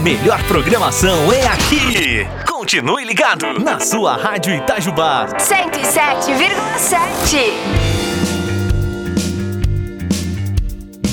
melhor programação é aqui. Continue ligado na sua Rádio Itajubá. 107,7.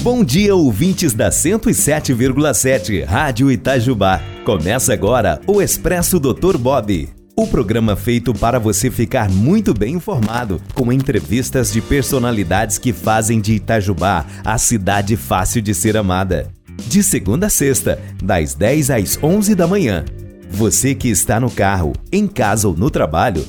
Bom dia, ouvintes da 107,7 Rádio Itajubá. Começa agora o Expresso Dr. Bob. O programa feito para você ficar muito bem informado, com entrevistas de personalidades que fazem de Itajubá a cidade fácil de ser amada. De segunda a sexta, das 10 às 11 da manhã. Você que está no carro, em casa ou no trabalho,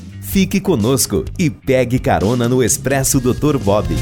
fique conosco e pegue carona no Expresso Dr. Bob.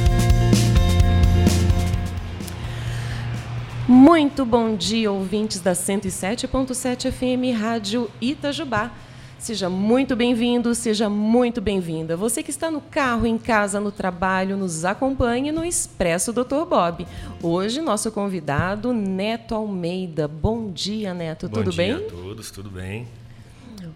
Muito bom dia, ouvintes da 107.7 FM Rádio Itajubá. Seja muito bem-vindo, seja muito bem-vinda. Você que está no carro, em casa, no trabalho, nos acompanhe no Expresso Dr. Bob. Hoje, nosso convidado, Neto Almeida. Bom dia, Neto. Bom tudo dia bem? a todos, tudo bem?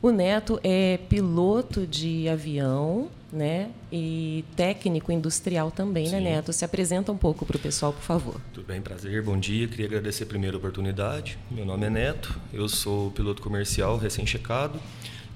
O Neto é piloto de avião, né? E técnico industrial também, né, Sim. Neto? Se apresenta um pouco para o pessoal, por favor. Tudo bem, prazer, bom dia. Queria agradecer primeiro a oportunidade. Meu nome é Neto, eu sou piloto comercial recém-checado.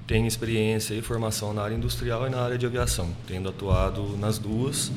Tenho experiência e formação na área industrial e na área de aviação, tendo atuado nas duas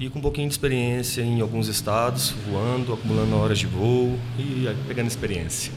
e com um pouquinho de experiência em alguns estados, voando, acumulando horas de voo e pegando experiência.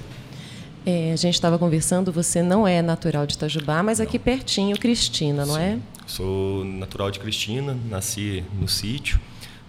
É, a gente estava conversando, você não é natural de Itajubá, mas aqui pertinho, Cristina, não é? Sou natural de Cristina, nasci no sítio.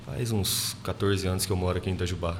Faz uns 14 anos que eu moro aqui em Itajubá.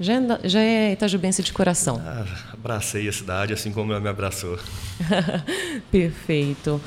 Já é, já é itajubense de coração. Ah, abracei a cidade assim como ela me abraçou. Perfeito.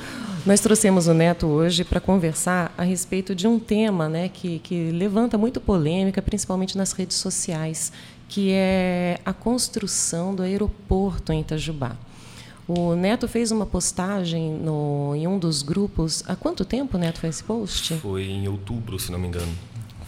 Nós trouxemos o Neto hoje para conversar a respeito de um tema né, que, que levanta muito polêmica, principalmente nas redes sociais, que é a construção do aeroporto em Itajubá. O Neto fez uma postagem no, em um dos grupos. Há quanto tempo Neto fez esse post? Foi em outubro, se não me engano.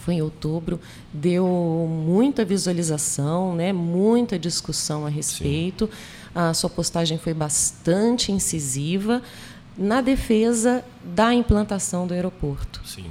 Foi em outubro, deu muita visualização, né, muita discussão a respeito. A sua postagem foi bastante incisiva na defesa da implantação do aeroporto. Sim.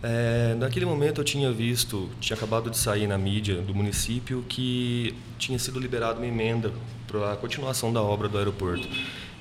É, naquele momento eu tinha visto, tinha acabado de sair na mídia do município que tinha sido liberada uma emenda para a continuação da obra do aeroporto.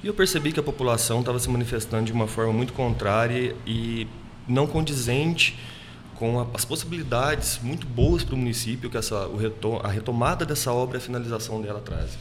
E eu percebi que a população estava se manifestando de uma forma muito contrária e não condizente com a- as possibilidades muito boas para o município que essa, o reto- a retomada dessa obra e a finalização dela traz.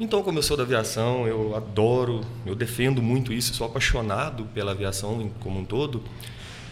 Então, como eu sou da aviação, eu adoro, eu defendo muito isso, sou apaixonado pela aviação como um todo.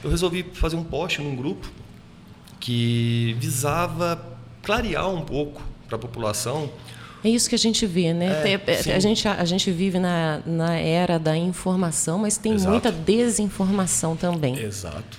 Eu resolvi fazer um post num grupo que visava clarear um pouco para a população. É isso que a gente vê, né? É, sim. a, gente, a gente vive na, na era da informação, mas tem Exato. muita desinformação também. Exato.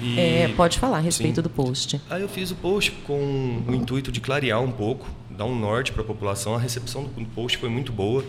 E- É, pode falar a respeito Sim. do post. Aí eu fiz o post com o intuito de clarear um pouco, dar um norte para a população. A recepção do post foi muito boa.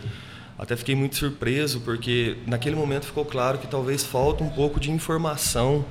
Até fiquei muito surpreso porque naquele momento ficou claro que talvez falta um pouco de informação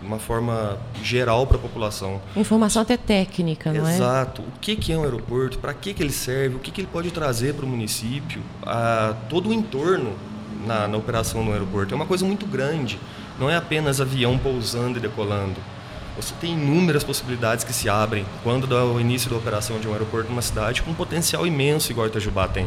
de uma forma geral para a população. Informação até técnica, não é? Exato. O que que é um aeroporto? Para que que ele serve? O que que ele pode trazer para o município? Ah, todo o entorno na, na operação do aeroporto é uma coisa muito grande. Não é apenas avião pousando e decolando. Você tem inúmeras possibilidades que se abrem quando dá o início da operação de um aeroporto numa cidade com um potencial imenso igual Itajubá tem.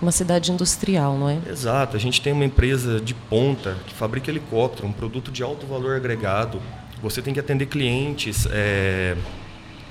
Uma cidade industrial, não é? Exato, a gente tem uma empresa de ponta que fabrica helicóptero, um produto de alto valor agregado. Você tem que atender clientes é,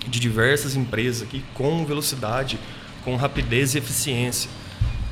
de diversas empresas aqui com velocidade, com rapidez e eficiência.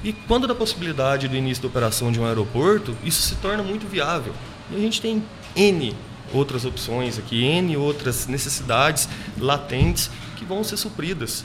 E quando dá possibilidade do início da operação de um aeroporto, isso se torna muito viável. E a gente tem N outras opções aqui, N outras necessidades latentes que vão ser supridas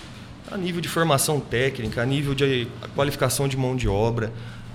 a nível de formação técnica, a nível de qualificação de mão de obra,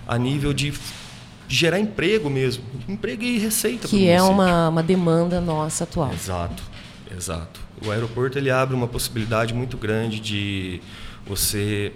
a nível de gerar emprego mesmo, emprego e receita Que é uma, uma demanda nossa atual. Exato, exato. O aeroporto ele abre uma possibilidade muito grande de você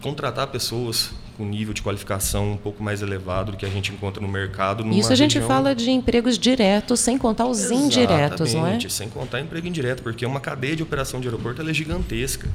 contratar pessoas com nível de qualificação um pouco mais elevado do que a gente encontra no mercado. Isso a gente região- fala de empregos diretos, sem contar os indiretos, não é? Exatamente, Sem contar emprego indireto, porque uma cadeia de operação de aeroporto ela é gigantesca.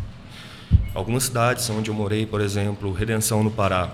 Algumas cidades onde eu morei, por exemplo, Redenção no Pará,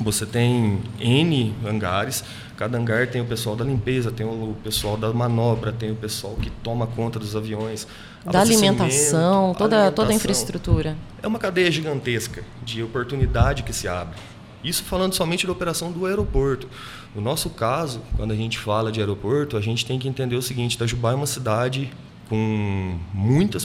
você tem N hangares, cada hangar tem o pessoal da limpeza, tem o pessoal da manobra, tem o pessoal que toma conta dos aviões. Da alimentação, toda, alimentação. toda a infraestrutura. É uma cadeia gigantesca de oportunidade que se abre. Isso falando somente da operação do aeroporto. No nosso caso, quando a gente fala de aeroporto, a gente tem que entender o seguinte: Itajubá é uma cidade com muitas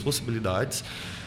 possibilidades.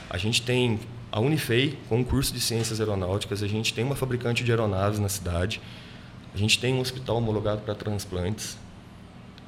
A gente tem a Unifei, com um curso de ciências aeronáuticas, a gente tem uma fabricante de aeronaves na cidade, a gente tem um hospital homologado para transplantes.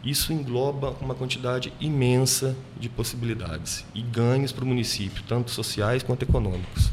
Isso engloba uma quantidade imensa de possibilidades e ganhos para o município, tanto sociais quanto econômicos.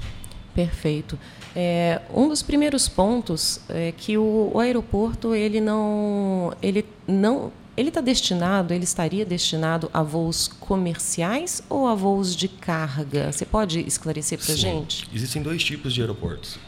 Perfeito. É, um dos primeiros pontos é que o, o aeroporto ele não, ele não ele está destinado, ele estaria destinado a voos comerciais ou a voos de carga? Você pode esclarecer para a gente? Existem dois tipos de aeroportos: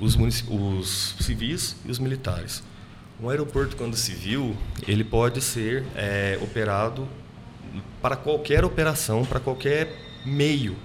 os, os, civis e os militares. Um aeroporto, quando civil, ele pode ser é, operado para qualquer operação, para qualquer meio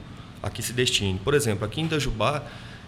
a que se destine. Por exemplo, aqui em Itajubá,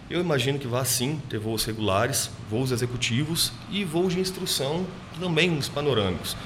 eu imagino que vá sim ter voos regulares, voos executivos e voos de instrução também os panorâmicos.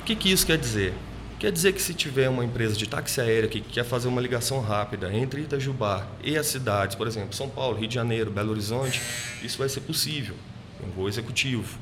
O que, que isso quer dizer? Quer dizer que se tiver uma empresa de táxi aéreo que quer fazer uma ligação rápida entre Itajubá e as cidades, por exemplo, São Paulo, Rio de Janeiro, Belo Horizonte, isso vai ser possível, um voo executivo.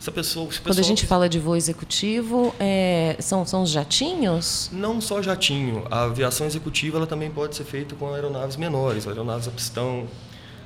Essa pessoa, pessoa... Quando a gente fala de voo executivo, é, são, são os jatinhos? Não só jatinho. A aviação executiva ela também pode ser feita com aeronaves menores, aeronaves a pistão.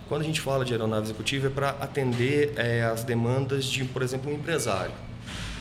Quando a gente fala de aeronave executiva, é para atender é, as demandas de, por exemplo, um empresário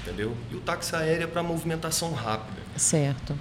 entendeu? E o táxi aéreo é para movimentação rápida. Certo.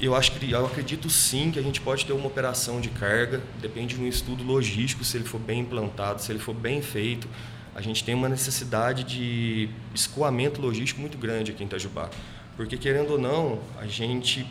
Eu acho que eu acredito sim que a gente pode ter uma operação de carga, depende de um estudo logístico, se ele for bem implantado, se ele for bem feito. A gente tem uma necessidade de escoamento logístico muito grande aqui em Itajubá. Porque, querendo ou não, a gente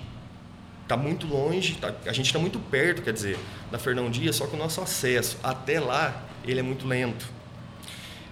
está muito longe, tá, a gente está muito perto, quer dizer, da Fernão Dias, só que o nosso acesso até lá ele é muito lento.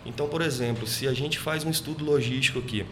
Então, por exemplo, se a gente faz um estudo logístico aqui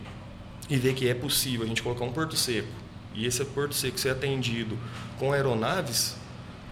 e vê que é possível a gente colocar um porto seco e esse porto seco ser atendido com aeronaves,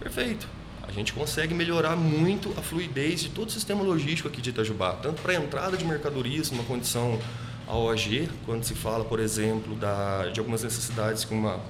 perfeito. A gente consegue melhorar muito a fluidez de todo o sistema logístico aqui de Itajubá, tanto para a entrada de mercadorias numa condição AOG, quando se fala, por exemplo, da, de algumas necessidades que uma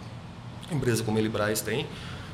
empresa como a Elibras tem,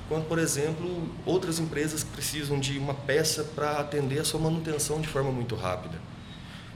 quanto, por exemplo, outras empresas que precisam de uma peça para atender a sua manutenção de forma muito rápida.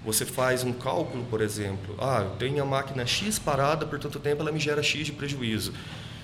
Você faz um cálculo, por exemplo, ah, eu tenho a máquina X parada por tanto tempo, ela me gera X de prejuízo.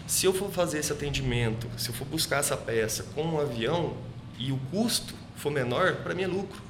Se eu for fazer esse atendimento, se eu for buscar essa peça com um avião e o custo for menor, para mim é lucro.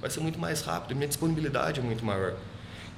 Vai ser muito mais rápido, minha disponibilidade é muito maior.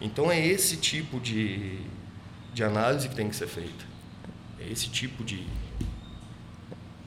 Então é esse tipo de, de análise que tem que ser feita. É esse tipo de,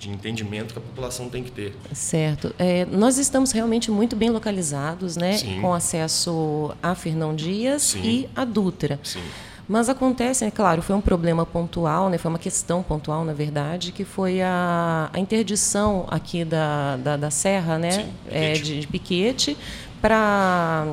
de entendimento que a população tem que ter. Certo. É, nós estamos realmente muito bem localizados, né? Sim. Com acesso a Fernão Dias Sim. e a Dutra. Sim. Mas acontece, é claro, foi um problema pontual, né, foi uma questão pontual, na verdade, que foi a, a interdição aqui da, da, da Serra, né, Sim, é, de, de Piquete, para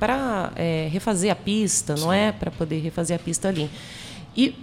para é, refazer a pista, Sim. não é? Para poder refazer a pista ali. E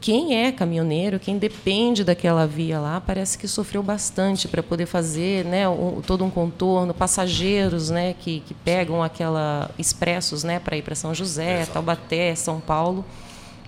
quem é caminhoneiro, quem depende daquela via lá, parece que sofreu bastante para poder fazer né, um, todo um contorno, passageiros né, que, que pegam aquela expressos né, para ir para São José, Exato. Taubaté, São Paulo.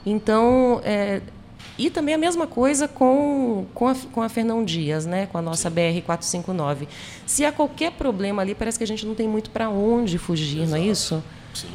Então, é, e também a mesma coisa com, com, a, com a Fernão Dias, né, com a nossa BR-459. Se há qualquer problema ali, parece que a gente não tem muito para onde fugir, Exato. não é isso? Sim.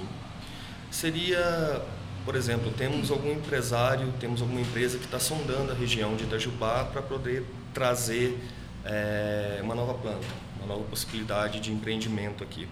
Seria por exemplo, temos algum empresário, temos alguma empresa que está sondando a região de Itajubá para poder trazer é, uma nova planta, uma nova possibilidade de empreendimento aqui.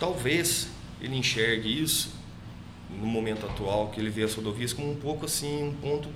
Talvez ele enxergue isso no momento atual que ele vê as rodovias como um pouco assim um ponto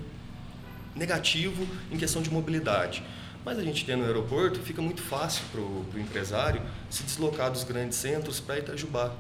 negativo em questão de mobilidade. Mas a gente tendo o aeroporto, fica muito fácil para o empresário se deslocar dos grandes centros para Itajubá,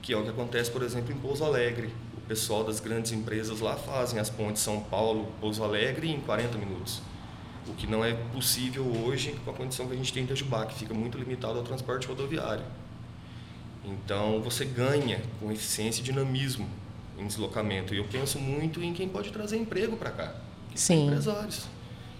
que é o que acontece, por exemplo, em Pouso Alegre, o pessoal das grandes empresas lá fazem as pontes São Paulo, Pouso Alegre em 40 minutos. O que não é possível hoje com a condição que a gente tem em Itajubá, que fica muito limitado ao transporte rodoviário. Então, você ganha com eficiência e dinamismo em deslocamento. E eu penso muito em quem pode trazer emprego para cá. Sim. Empresários.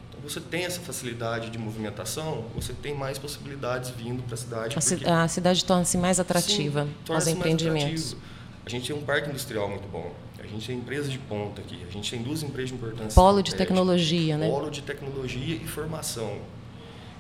Então, você tem essa facilidade de movimentação, você tem mais possibilidades vindo para a cidade. A cidade torna-se mais atrativa Sim, torna aos empreendimentos. A gente tem um parque industrial muito bom. A gente tem empresas de ponta aqui. A gente tem duas empresas de importância. Polo de tecnologia, né? Polo de tecnologia e formação.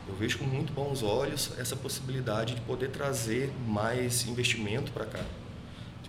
Eu vejo com muito bons olhos essa possibilidade de poder trazer mais investimento para cá,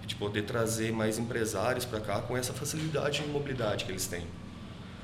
de poder trazer mais empresários para cá com essa facilidade de mobilidade que eles têm.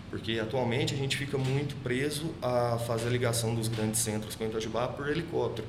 Porque atualmente a gente fica muito preso a fazer a ligação dos grandes centros com o Itajubá por helicóptero.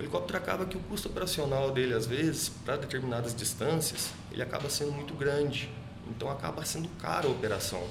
O helicóptero acaba que o custo operacional dele, às vezes, para determinadas distâncias, ele acaba sendo muito grande. Então acaba sendo caro a operação.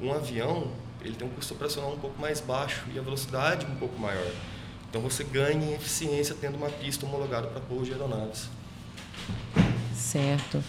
Um avião, ele tem um custo operacional um pouco mais baixo e a velocidade um pouco maior. Então você ganha em eficiência tendo uma pista homologada para pouso de aeronaves. Certo.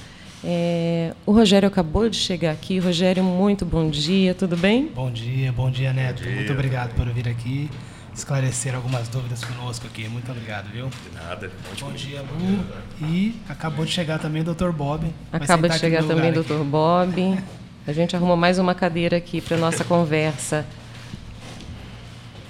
É, o Rogério acabou de chegar aqui. Rogério, muito bom dia, tudo bem? Bom dia, bom dia, Neto. Bom dia, muito obrigado por vir aqui esclarecer algumas dúvidas conosco aqui. Muito obrigado, viu? De nada. Bom dia, Lu. E acabou de chegar também o Dr. Bob. Acaba de chegar também o Dr. Bob. A gente arrumou mais uma cadeira aqui para nossa conversa.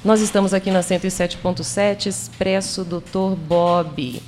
Nós estamos aqui na 107.7 Expresso Dr. Bob.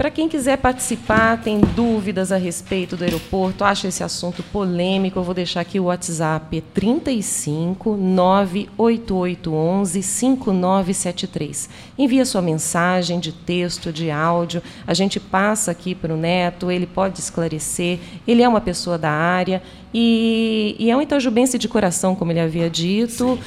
Para quem quiser participar, tem dúvidas a respeito do aeroporto, acha esse assunto polêmico, eu vou deixar aqui o WhatsApp 35 98811 5973. Envia sua mensagem de texto, de áudio, a gente passa aqui para o Neto, ele pode esclarecer, ele é uma pessoa da área e, e é um itajubense de coração, como ele havia dito,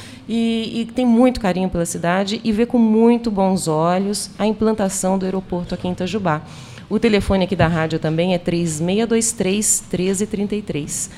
e, e, tem muito carinho pela cidade e vê com muito bons olhos a implantação do aeroporto aqui em Itajubá. O telefone aqui da rádio também é 3623 1333.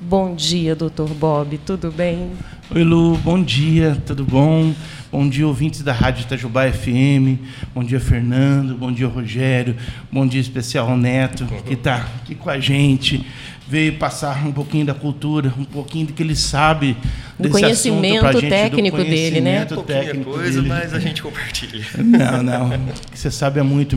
Bom dia, doutor Bob, tudo bem? Oi, Lu, bom dia, tudo bom? Bom dia, ouvintes da Rádio Itajubá FM. Bom dia, Fernando. Bom dia, Rogério. Bom dia especial ao Neto, que está aqui com a gente veio passar um pouquinho da cultura, um pouquinho do que ele sabe o conhecimento gente, técnico dele, né? Um técnico coisa, dele. mas a gente compartilha. Não, não. Você sabe é muito,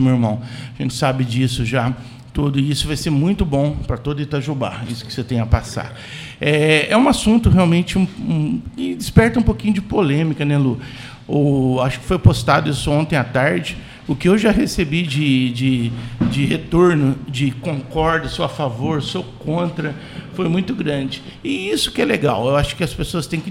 meu irmão. A gente sabe disso já. Tudo e isso vai ser muito bom para todo Itajubá, isso que você tem a passar. É, é um assunto realmente um, um, que desperta um pouquinho de polêmica, né, Lu? O, acho que foi postado isso ontem à tarde o que eu já recebi de, de, de retorno, de concordo, sou a favor, sou contra, foi muito grande. E isso que é legal. Eu acho que as pessoas têm que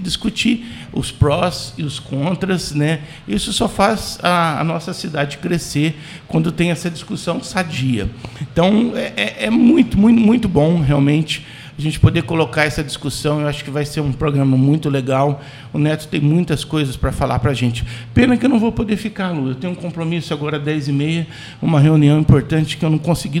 discutir os prós e os contras, né? Isso só faz a, a nossa cidade crescer quando tem essa discussão sadia. Então é, é, é muito, muito, muito bom realmente a gente poder colocar essa discussão. Eu acho que vai ser um programa muito legal. O Neto tem muitas coisas para falar para a gente. Pena que eu não vou poder ficar, Lu. Eu tenho um compromisso agora às 10h30, uma reunião importante que eu não consegui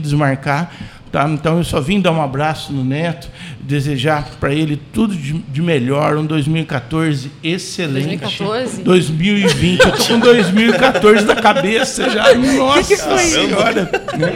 desmarcar. Tá? Então eu só vim dar um abraço no Neto, desejar para ele tudo de, de, melhor, um 2014 excelente. 2014? 2020. Eu estou com 2014 na cabeça já. Nossa que que foi senhora. Né?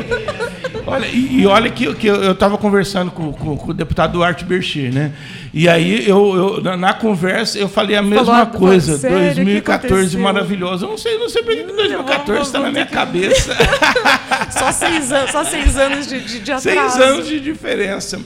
Olha, e, e, olha que, que eu estava conversando com, com, com, o deputado Duarte Bercher, né? E aí, eu, eu na, conversa, eu falei a mesma Falou, coisa. Sério, 2014 maravilhoso. Eu não sei, não sei porque 2014 está na minha que... cabeça. só, seis anos, só seis anos de, de, de atraso. Seis anos de diferença.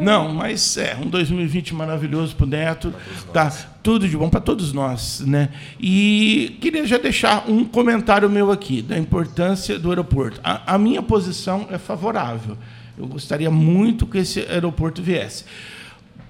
Não, mas é um 2020 maravilhoso para o Neto. Tá tudo de bom para todos nós, né? E queria já deixar um comentário meu aqui da importância do aeroporto. A, a minha posição é favorável. Eu gostaria muito que esse aeroporto viesse.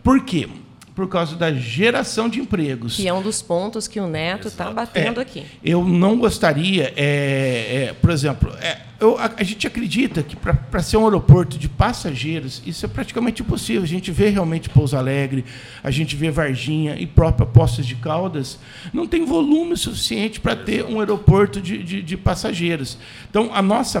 Por quê? Por causa da geração de empregos. Que é um dos pontos que o Neto está batendo é, aqui. Eu não gostaria, é, é, por exemplo, é, eu, a, a, gente acredita que para ser um aeroporto de passageiros, isso é praticamente impossível. A gente vê realmente Pouso Alegre, a gente vê Varginha e própria Poços de Caldas, não tem volume suficiente para ter um aeroporto de, de, de passageiros. Então, a nossa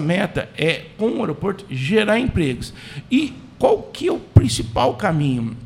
meta é, com o aeroporto, gerar empregos. E qual que é o principal caminho?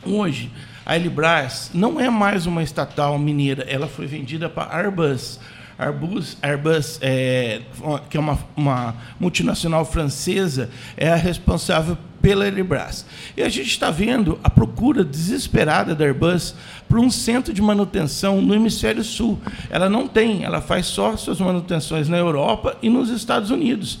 Hoje, a Elibras não é mais uma estatal mineira, ela foi vendida para a Airbus. Airbus, Airbus é, que é uma, uma multinacional francesa, é a responsável pela Elibras. E a gente está vendo a procura desesperada da Airbus por um centro de manutenção no hemisfério sul. Ela não tem, ela faz só suas manutenções na Europa e nos Estados Unidos.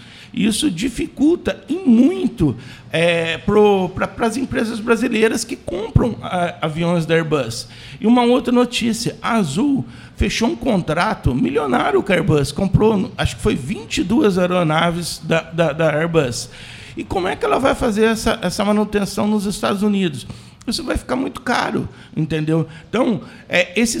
Isso dificulta em muito é, para as empresas brasileiras que compram a, aviões da Airbus. E uma outra notícia: a Azul fechou um contrato milionário com a Airbus, comprou, acho que foi 22 aeronaves da, da, da Airbus. E como é que ela vai fazer essa, essa manutenção nos Estados Unidos? Isso vai ficar muito caro, entendeu? Então, é, esse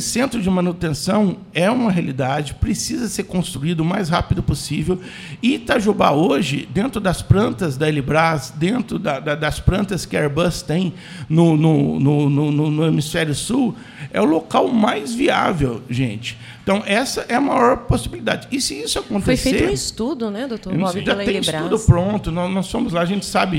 centro de manutenção é uma realidade, precisa ser construído o mais rápido possível. E Itajubá hoje, dentro das plantas da Elibras, dentro da, da, das plantas que a Airbus tem no, no, no, no, no hemisfério sul, é o local mais viável, gente. Então, essa é a maior possibilidade. E se isso acontecer... Foi feito um estudo, né, doutor Bob, Já tem estudo pronto, nós, nós somos lá, a gente sabe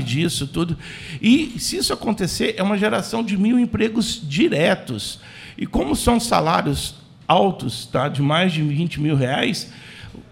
disso tudo. E se isso acontecer, é uma geração de mil empregos diretos. E como são salários altos, tá, de mais de 20 mil reais,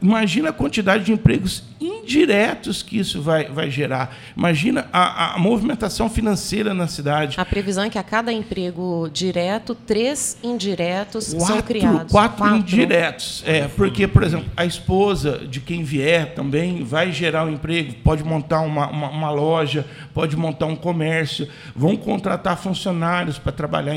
imagina a quantidade de empregos indiretos que isso vai, vai gerar. Imagina a, a, movimentação financeira na cidade. A previsão é que a cada emprego direto, três indiretos quatro, são criados. Quatro, quatro indiretos. É, porque, por exemplo, a esposa de quem vier também vai gerar um emprego, pode montar uma, uma, uma loja, pode montar um comércio, vão contratar funcionários para trabalhar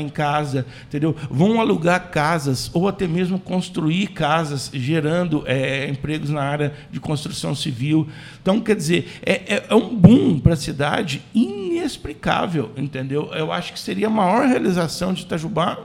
em casa, entendeu? vão alugar casas ou até mesmo construir casas, gerando é, empregos na área de construção civil civil. Então, quer dizer, é, é, é um boom para a cidade inexplicável, entendeu? Eu acho que seria a maior realização de Itajubá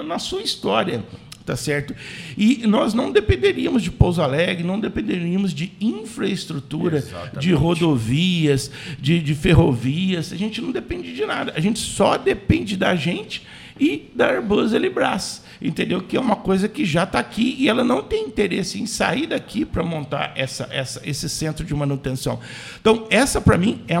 na sua história tá certo? E nós não dependeríamos de Pouso Alegre, não dependeríamos de infraestrutura, Exatamente. de rodovias, de, de, ferrovias, a gente não depende de nada, a gente só depende da gente e da Airbus Elibras entendeu? Que é uma coisa que já está aqui e ela não tem interesse em sair daqui para montar essa, essa, esse centro de manutenção. Então, essa para mim é a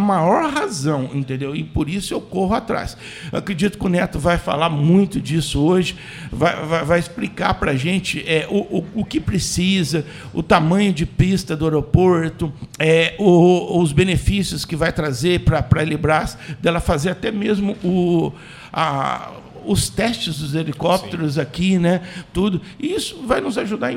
maior razão, entendeu? E por isso eu corro atrás. Eu acredito que o Neto vai falar muito disso hoje, vai, vai, vai explicar para a gente é, o, o, o, que precisa, o tamanho de pista do aeroporto, é, o, os benefícios que vai trazer para a Elibras, dela fazer até mesmo o. A, os testes dos helicópteros Sim. aqui, né? Tudo. E isso vai nos ajudar em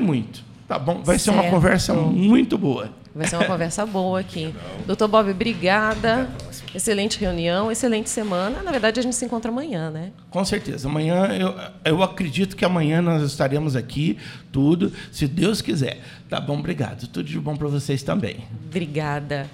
muito. Tá bom? Vai certo. ser uma conversa muito boa. Vai ser uma conversa boa aqui. Doutor Bob, obrigada. Excelente reunião, excelente semana. Na verdade, a gente se encontra amanhã, né? Com certeza. Amanhã, eu, eu acredito que amanhã nós estaremos aqui, tudo, se Deus quiser. Tá bom? Obrigado. Tudo de bom para vocês também. Obrigada.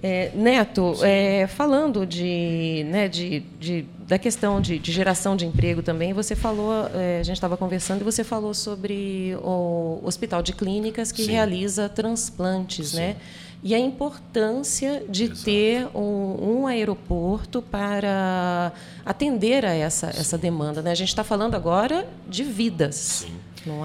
É, Neto, é, falando de, né, de, de, da questão de, de, geração de emprego também, você falou, é, a gente estava conversando e você falou sobre o hospital de clínicas que Sim. realiza transplantes, né? E a importância de Exato. ter um, um, aeroporto para atender a essa, essa demanda. Né? A gente está falando agora de vidas, Sim. não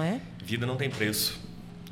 é? Vida não tem preço.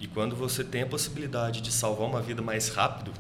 E quando você tem a possibilidade de salvar uma vida mais rápido,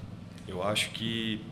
eu acho que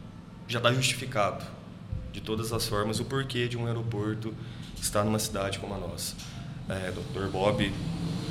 já está justificado, de todas as formas, o porquê de um aeroporto estar numa cidade como a nossa. É, Dr. Bob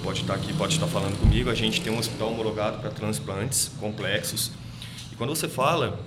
pode estar aqui, pode estar falando comigo. A gente tem um hospital homologado para transplantes complexos. E quando você fala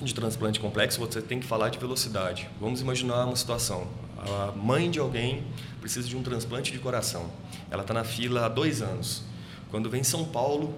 de transplante complexo, você tem que falar de velocidade. Vamos imaginar uma situação. A mãe de alguém precisa de um transplante de coração. Ela está na fila há dois anos. Quando vem em São Paulo,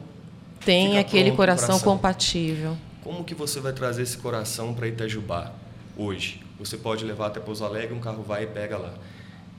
tem aquele coração, coração compatível. Como que você vai trazer esse coração para Itajubá hoje? Você pode levar até Pouso Alegre, um carro vai e pega lá.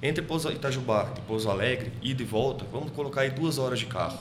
Entre Pouso, Itajubá e Pouso Alegre, ida e volta, vamos colocar aí duas horas de carro.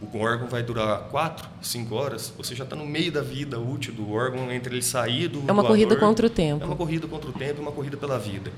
O órgão vai durar quatro, cinco horas, você já está no meio da vida útil do órgão, entre ele sair do É uma doador, corrida contra o tempo. É uma corrida contra o tempo, uma corrida pela vida.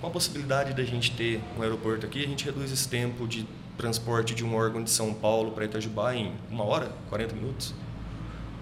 Com a possibilidade da gente ter um aeroporto aqui, a gente reduz esse tempo de transporte de um órgão de São Paulo para Itajubá em uma hora, 40 minutos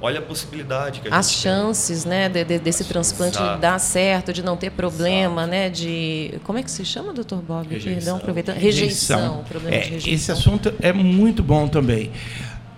olha a possibilidade que a as chances tem. né de, de, desse transplante Exato. dar certo de não ter problema Exato. né de como é que se chama doutor Bob rejeição. perdão aproveitando rejeição, rejeição. É, rejeição. esse assunto é muito bom também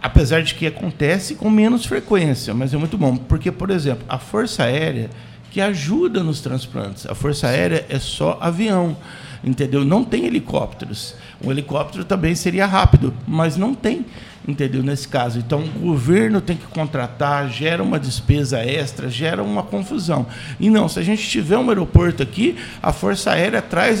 apesar de que acontece com menos frequência mas é muito bom porque por exemplo a força aérea que ajuda nos transplantes a força aérea é só avião entendeu? Não tem helicópteros. O helicóptero também seria rápido, mas não tem, entendeu? Nesse caso. Então, o governo tem que contratar, gera uma despesa extra, gera uma confusão. E não, se a gente tiver um aeroporto aqui, a Força Aérea traz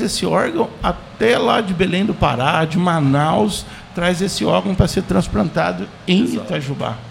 esse órgão até lá de Belém do Pará, de Manaus, traz esse órgão para ser transplantado em Exato. Itajubá.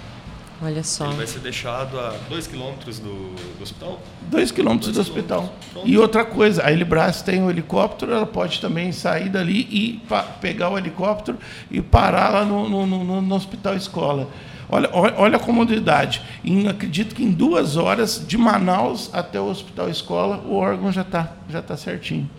Olha só. Ele vai ser deixado a 2 quilômetros do, do, hospital? 2 quilômetros do hospital. E outra coisa, a Elibras tem um helicóptero, ela pode também sair dali e pegar o helicóptero e parar lá no, no, no, no hospital escola. Olha, olha a comodidade. Em, acredito que em duas horas, de Manaus até o hospital escola, o órgão já está já tá certinho.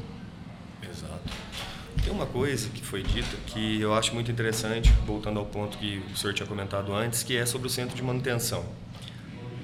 Tem uma coisa que foi dita que eu acho muito interessante, voltando ao ponto que o senhor tinha comentado antes, que é sobre o centro de manutenção.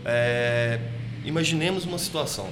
É, imaginemos uma situação.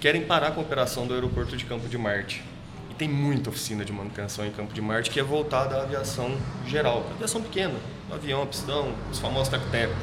Querem parar com a operação do aeroporto de Campo de Marte. E tem muita oficina de manutenção em Campo de Marte que é voltada à aviação geral. Aviação pequena, avião, pistão, os famosos taco-teco.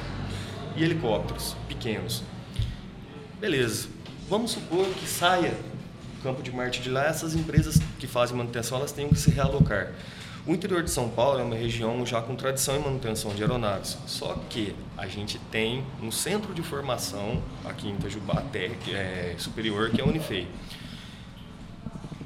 E helicópteros pequenos. Beleza. Vamos supor que saia campo de Marte de lá, essas empresas que fazem manutenção, elas têm que se realocar. O interior de São Paulo é uma região já com tradição em manutenção de aeronaves. Só que a gente tem um centro de formação aqui em Itajubá, que é superior, que é a Unifei.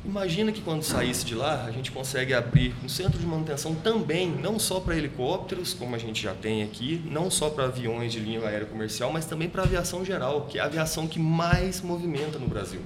Imagina que quando saísse de lá, a gente consegue abrir um centro de manutenção também, não só para helicópteros, como a gente já tem aqui, não só para aviões de linha aérea comercial, mas também para aviação geral, que é a aviação que mais movimenta no Brasil.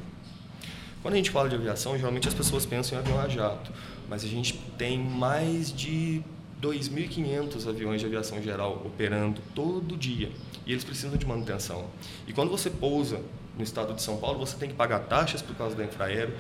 Quando a gente fala de aviação, geralmente as pessoas pensam em avião a jato, mas a gente tem mais de 2.500 aviões de aviação geral operando todo dia e eles precisam de manutenção. E quando você pousa no estado de São Paulo, você tem que pagar taxas por causa da infraero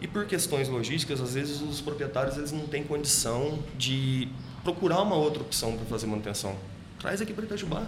e por questões logísticas, às vezes os proprietários eles não têm condição de procurar uma outra opção para fazer manutenção. Traz aqui para Itajubá,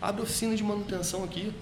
abre oficina de manutenção aqui,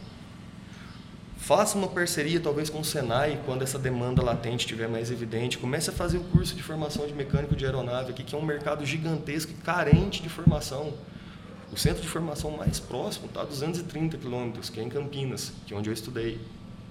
Faça uma parceria, talvez, com o Senai, quando essa demanda latente estiver mais evidente. Comece a fazer o curso de formação de mecânico de aeronave aqui, que é um mercado gigantesco e carente de formação. O centro de formação mais próximo está a 230 quilômetros, que é em Campinas, que é onde eu estudei.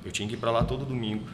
Eu tinha que ir para lá todo domingo.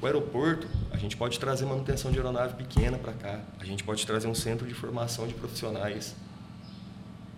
O aeroporto, a gente pode trazer manutenção de aeronave pequena para cá. A gente pode trazer um centro de formação de profissionais.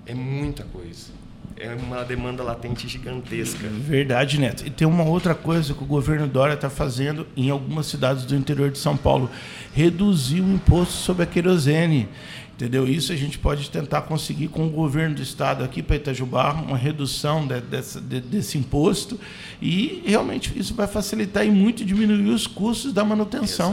É muita coisa é uma demanda latente gigantesca. Verdade, Neto. E tem uma outra coisa que o governo Dória está fazendo em algumas cidades do interior de São Paulo: reduzir o imposto sobre a querosene. Entendeu? Isso a gente pode tentar conseguir com o governo do estado aqui para Itajubá, uma redução de, desse, de, desse imposto e realmente isso vai facilitar e muito diminuir os custos da manutenção.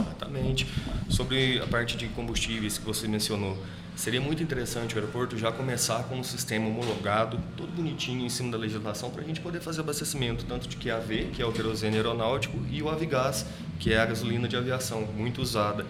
Exatamente. Sobre a parte de combustíveis que você mencionou, Seria muito interessante o aeroporto já começar com um sistema homologado, todo bonitinho em cima da legislação, para a gente poder fazer abastecimento tanto de QAV, que é o querosene aeronáutico, e o Avigás, que é a gasolina de aviação, muito usada.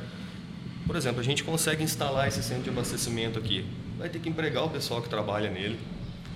Por exemplo, a gente consegue instalar esse centro de abastecimento aqui. Vai ter que empregar o pessoal que trabalha nele,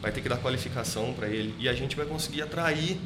vai ter que dar qualificação para ele, e a gente vai conseguir atrair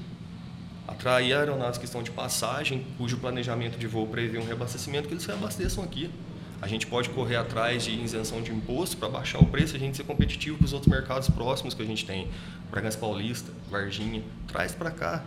atrair aeronaves que estão de passagem, cujo planejamento de voo prevê um reabastecimento, que eles se abasteçam aqui. A gente pode correr atrás de isenção de imposto para baixar o preço e a gente ser competitivo com os outros mercados próximos que a gente tem. Bragança Paulista, Varginha, traz para cá.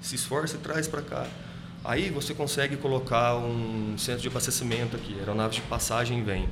Se esforça e traz para cá. Aí você consegue colocar um centro de abastecimento aqui, aeronaves de passagem vem.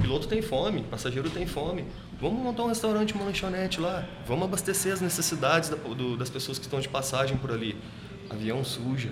Piloto tem fome, passageiro tem fome. Vamos montar um restaurante, uma lanchonete lá. Vamos abastecer as necessidades da, do, das pessoas que estão de passagem por ali. Avião suja,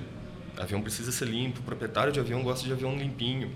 avião precisa ser limpo. O proprietário de avião gosta de avião limpinho.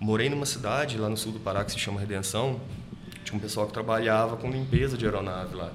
Morei numa cidade lá no sul do Pará que se chama Redenção. Tinha um pessoal que trabalhava com limpeza de aeronave lá.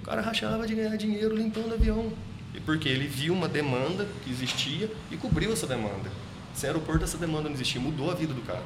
O cara rachava de ganhar dinheiro limpando avião. E porque ele viu uma demanda que existia e cobriu essa demanda. Sem aeroporto essa demanda não existia, mudou a vida do cara.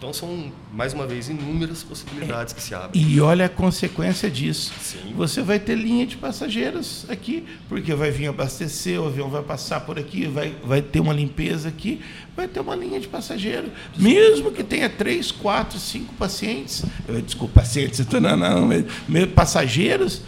Então são, mais uma vez, inúmeras possibilidades é, que se abrem. E olha a consequência disso. Sim. Você vai ter linha de passageiros aqui, porque vai vir abastecer, o avião vai passar por aqui, vai, vai ter uma limpeza aqui, vai ter uma linha de passageiro. Mesmo que tenha três, quatro, cinco pacientes, desculpa, pacientes, não, não, passageiros,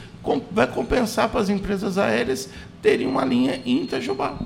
vai compensar para as empresas aéreas terem uma linha em Itajubá.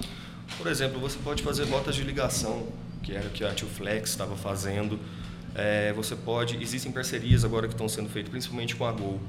Por exemplo, você pode fazer rotas de ligação que era o que a Tio Flex estava fazendo. É, você pode, existem parcerias agora que estão sendo feitas, principalmente com a Gol.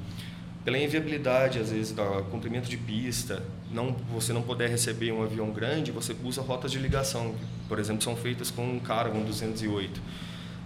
pela inviabilidade, às vezes, do comprimento de pista, não, você não poder receber um avião grande, você usa rotas de ligação. Por exemplo, são feitas com um Caravan 208.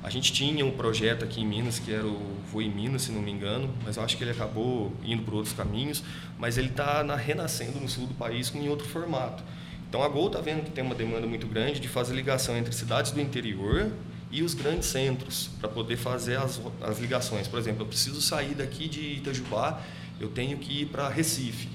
A gente tinha um projeto aqui em Minas, que era o Voe Minas, se não me engano, mas eu acho que ele acabou indo por outros caminhos, mas ele está renascendo no sul do país em outro formato. Então a Gol está vendo que tem uma demanda muito grande de fazer ligação entre cidades do interior e os grandes centros para poder fazer as, as ligações. Por exemplo, eu preciso sair daqui de Itajubá, eu tenho que ir para Recife.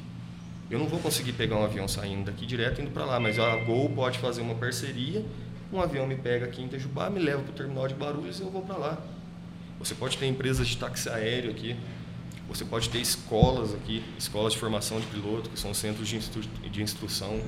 Eu não vou conseguir pegar um avião saindo daqui direto indo para lá, mas a Gol pode fazer uma parceria. Um avião me pega aqui em Itajubá, me leva para o terminal de Barulhos e eu vou para lá. Você pode ter empresas de táxi aéreo aqui. Você pode ter escolas aqui, escolas de formação de piloto, que são centros de, instru de instrução.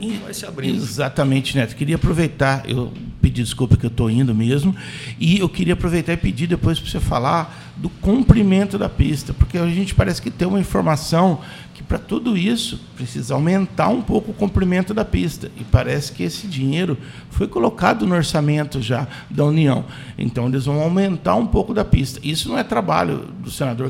Então, vai se abrindo. Exatamente, Neto. Queria aproveitar, eu pedir desculpa que eu estou indo mesmo. E eu queria aproveitar e pedir depois para você falar do comprimento da pista, porque a gente parece que tem uma informação para tudo isso precisa aumentar um pouco o comprimento da pista. E parece que esse dinheiro foi colocado no orçamento já da União. Então eles vão aumentar um pouco da pista. Isso não é trabalho do senador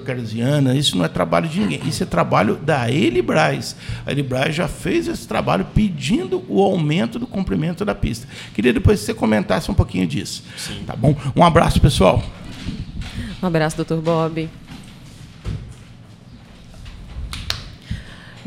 Carziana, isso não é trabalho de ninguém. Isso é trabalho da Elibraz. A Elibraz já fez esse trabalho pedindo o aumento do comprimento da pista. Queria depois que você comentasse um pouquinho disso. Sim. Tá bom? Um abraço, pessoal. Um abraço, doutor Bob.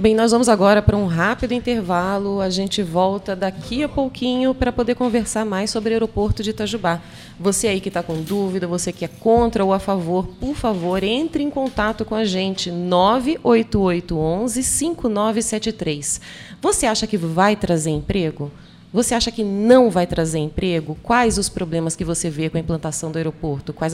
Bem, nós vamos agora para um rápido intervalo. A gente volta daqui a pouquinho para poder conversar mais sobre o aeroporto de Itajubá. Você aí que está com dúvida, você que é contra ou a favor, por favor, entre em contato com a gente. 98811 5973. Você acha que vai trazer emprego? Você acha que não vai trazer emprego? Quais os problemas que você vê com a implantação do aeroporto? Quais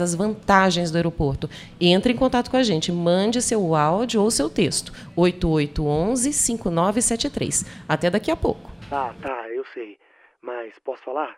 as vantagens do aeroporto? Entre em contato com a gente, mande seu áudio ou seu texto. 8811-5973. Até daqui a pouco. Tá, tá, eu sei. Mas posso falar?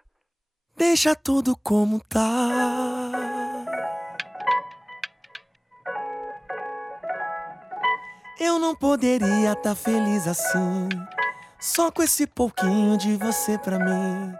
Deixa tudo como tá. Eu não poderia estar tá feliz assim. Só com esse pouquinho de você pra mim.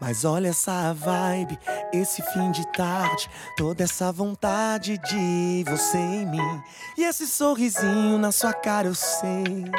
Mas olha essa vibe, esse fim de tarde, toda essa vontade de você em mim. E esse sorrisinho na sua cara eu sei.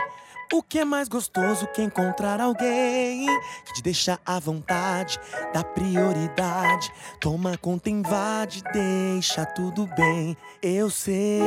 O que é mais gostoso que encontrar alguém que te deixa à vontade, dá prioridade, toma conta, invade, deixa tudo bem. Eu sei.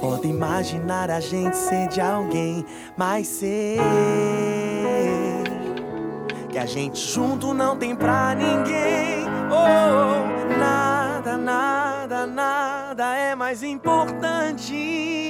Foda imaginar a gente ser de alguém, mas sei que a gente junto não tem pra ninguém. Oh, nada, nada, nada é mais importante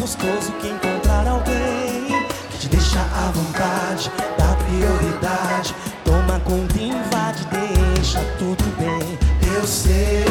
gostoso que encontrar alguém que te deixa à vontade, dá prioridade, toma conta, invade, deixa tudo bem. Eu sei.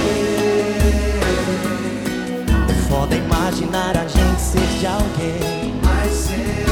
É foda imaginar a gente ser de alguém, mas sei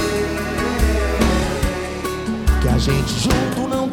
que a gente junto não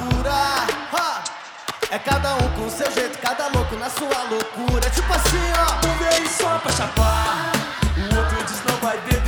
mistura. Ha! É cada um com seu jeito, cada louco na sua loucura. Tipo assim, ó. Um veio só pra chapar, o outro diz não vai beber.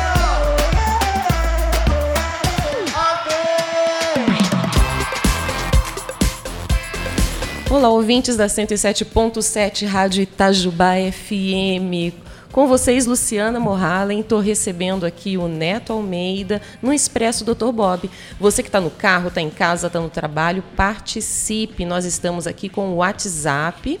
Ouvintes da 107.7 Rádio Itajubá FM. Com vocês, Luciana Morhalen. Estou recebendo aqui o Neto Almeida no Expresso Dr. Bob. Você que está no carro, está em casa, está no trabalho, participe. Nós estamos aqui com o WhatsApp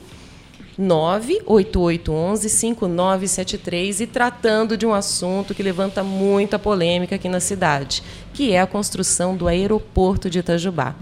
98811-5973 e tratando de um assunto que levanta muita polêmica aqui na cidade, que é a construção do aeroporto de Itajubá.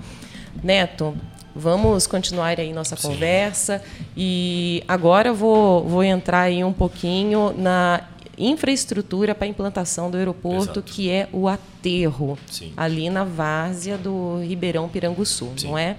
Neto, vamos continuar aí nossa conversa e agora vou, vou entrar aí um pouquinho na infraestrutura para a implantação do aeroporto, Exato. que é o aterro, Sim. ali na várzea do Ribeirão Piranguçu, Sim. não é?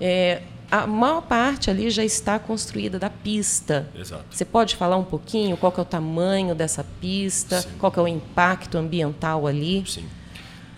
É, a maior parte ali já está construída da pista. Exato. Você pode falar um pouquinho qual é o tamanho dessa pista, Sim. qual é o impacto ambiental ali? Sim.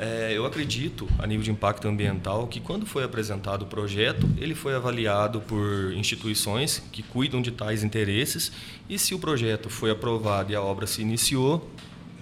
É, eu acredito, a nível de impacto ambiental, que quando foi apresentado o projeto, ele foi avaliado por instituições que cuidam de tais interesses e se o projeto foi aprovado e a obra se iniciou,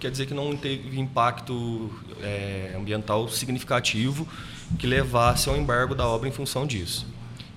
quer dizer que não teve impacto é, ambiental significativo que levasse ao embargo da obra em função disso.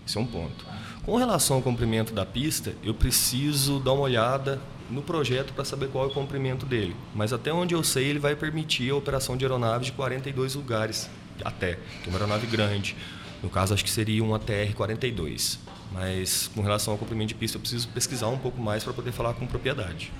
Esse é um ponto. Com relação ao comprimento da pista, eu preciso dar uma olhada no projeto para saber qual é o comprimento dele. Mas até onde eu sei, ele vai permitir a operação de aeronaves de 42 lugares até, é uma aeronave grande. No caso, acho que seria um ATR-42. Mas com relação ao comprimento de pista, eu preciso pesquisar um pouco mais para poder falar com propriedade.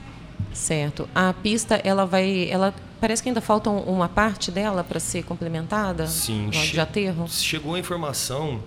Certo. A pista, ela vai, ela parece que ainda falta um- uma parte dela para ser complementada. Sim, de aterro. Chegou a informação,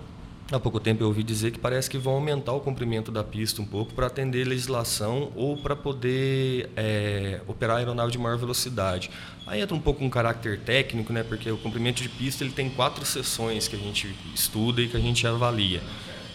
há pouco tempo eu ouvi dizer que parece que vão aumentar o comprimento da pista um pouco para atender legislação ou para poder é, operar a aeronave de maior velocidade. Aí entra um pouco um caráter técnico, né? Porque o comprimento de pista ele tem quatro seções que a gente estuda e que a gente avalia.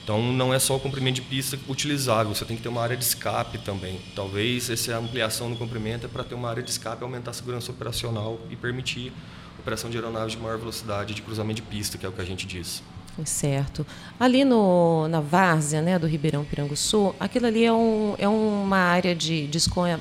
Então não é só o comprimento de pista utilizável, você tem que ter uma área de escape também. Talvez essa ampliação no comprimento é para ter uma área de escape, aumentar a segurança operacional e permitir operação de aeronaves de maior velocidade de cruzamento de pista, que é o que a gente diz. Certo. Ali no, na várzea né, do Ribeirão Piranguçu, aquilo ali é, um, é uma área de, de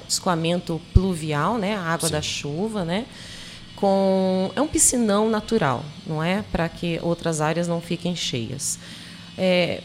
escoamento pluvial, né, a água Sim. da chuva, né? Com, é um piscinão natural, não é? Para que outras áreas não fiquem cheias. É,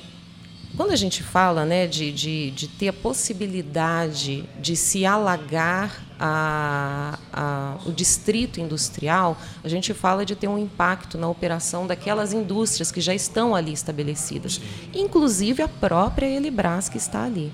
quando a gente fala né, de, de, de ter a possibilidade de se alagar a, a, o distrito industrial, a gente fala de ter um impacto na operação daquelas indústrias que já estão ali estabelecidas, inclusive a própria Elibras que está ali.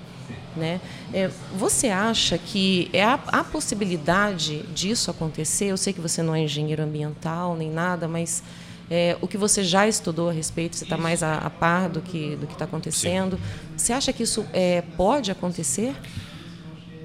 Né? É, você acha que é a, a, possibilidade disso acontecer? Eu sei que você não é engenheiro ambiental nem nada, mas é, o que você já estudou a respeito, você está mais a, a, par do que do que está acontecendo. Sim. Você acha que isso é, pode acontecer?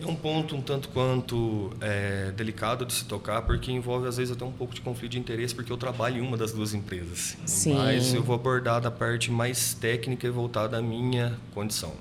É um ponto um tanto quanto é, delicado de se tocar, porque envolve às vezes até um pouco de conflito de interesse, porque eu trabalho em uma das duas empresas. Sim. Mas eu vou abordar da parte mais técnica e voltada à minha condição.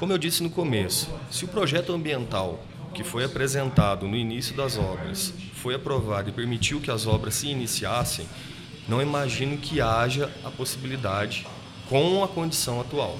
Como eu disse no começo, se o projeto ambiental que foi apresentado no início das obras foi aprovado e permitiu que as obras se iniciassem, não imagino que haja a possibilidade com a condição atual.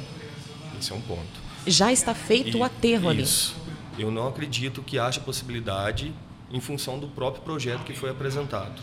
Esse é um ponto. Já está feito e, o aterro isso. ali. Eu não acredito que haja possibilidade em função do próprio projeto que foi apresentado.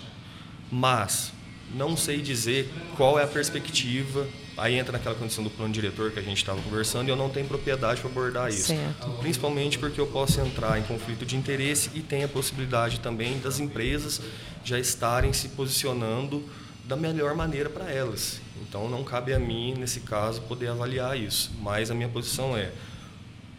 Mas não sei dizer qual é a perspectiva. Aí entra naquela condição do plano diretor que a gente estava conversando e eu não tenho propriedade para abordar isso. Certo. Principalmente porque eu posso entrar em conflito de interesse e tem a possibilidade também das empresas já estarem se posicionando da melhor maneira para elas. Então não cabe a mim, nesse caso, poder avaliar isso. Mas a minha posição é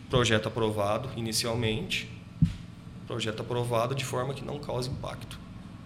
projeto aprovado inicialmente, projeto aprovado de forma que não cause impacto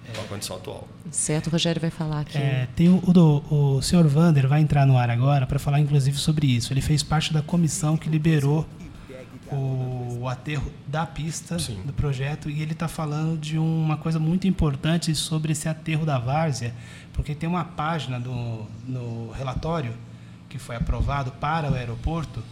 é. com a condição atual. Certo, o Rogério vai falar aqui. É, tem o, o, o senhor Vander vai entrar no ar agora para falar inclusive sobre isso. Ele fez parte da comissão que liberou o, aterro da pista Sim. do projeto e ele está falando de uma coisa muito importante sobre esse aterro da várzea, porque tem uma página do, no relatório que foi aprovado para o aeroporto,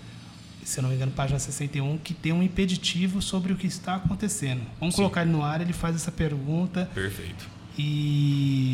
se eu não me engano, página 61, que tem um impeditivo sobre o que está acontecendo. Vamos Sim. colocar ele no ar, ele faz essa pergunta. Perfeito. E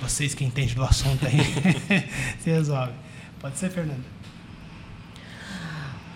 vocês que entendem do assunto aí, se resolve. Pode ser, Fernanda.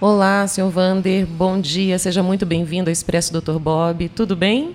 Olá, senhor Vander, bom dia, seja muito bem-vindo ao Expresso Dr. Bob. Tudo bem?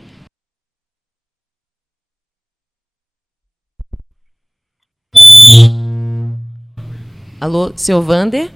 Alô, senhor Vander?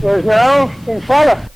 Pois não, quem fala?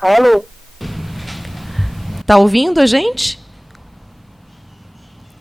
Alô? Tá ouvindo a gente?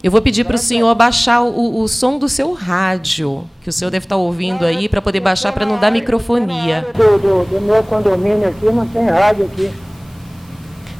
Eu vou pedir para o senhor baixar o, o, som do seu rádio, que o senhor deve estar tá ouvindo aí, para poder baixar para não dar microfonia. Do, do, do, meu condomínio aqui não tem rádio aqui.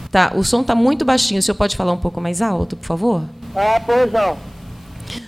Tá, o som está muito baixinho. O senhor pode falar um pouco mais alto, por favor? Ah, pois não.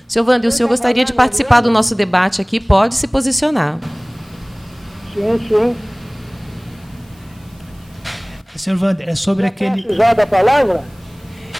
Seu Wander, o senhor gostaria de participar do nosso debate aqui? Pode se posicionar. Sim, sim. Senhor Wander, é sobre Já aquele. Já da palavra?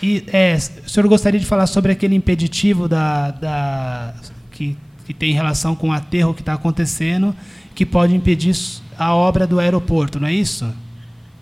E, é, o senhor gostaria de falar sobre aquele impeditivo da, da, que, que tem relação com o aterro que está acontecendo, que pode impedir a obra do aeroporto, não é isso?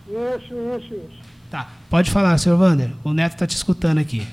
Isso, isso, isso. Tá, pode falar, senhor Wander. O Neto está te escutando aqui.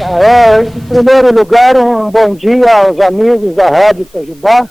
É, em primeiro lugar, um bom dia aos amigos da Rádio Itajubá.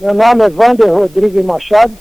Meu nome é Wander Rodrigues Machado.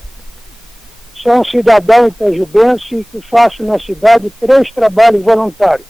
Sou um cidadão itajubense que faço na cidade três trabalhos voluntários.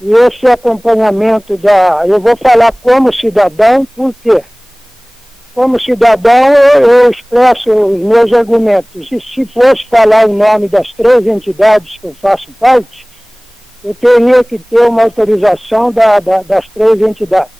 E esse acompanhamento da. Eu vou falar como cidadão, por quê? Como cidadão, eu, eu expresso os meus argumentos. E se fosse falar em nome das três entidades que eu faço parte, eu teria que ter uma autorização da, da, das três entidades.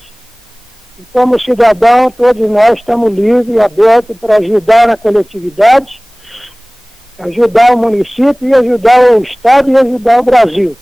E como cidadão, todos nós estamos livres e abertos para ajudar a coletividade, ajudar o município e ajudar o Estado e ajudar o Brasil.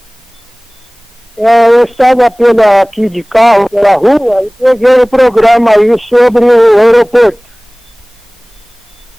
É, eu estava pela, aqui de carro pela rua e peguei o programa aí sobre o aeroporto.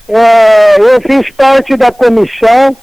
É, eu fiz parte da comissão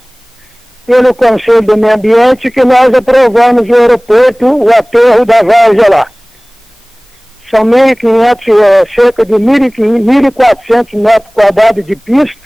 pelo Conselho do Meio Ambiente que nós aprovamos o aeroporto, o aterro da Várzea lá. São 1.500, é, cerca de 1.400 metros quadrados de pista,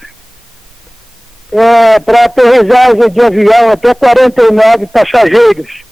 é, para aterrissagem de avião até 49 passageiros.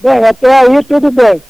Bem, até aí tudo bem.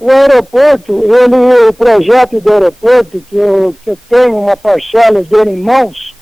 O aeroporto, ele, o projeto do aeroporto, que eu, que eu tenho uma parcela dele em mãos,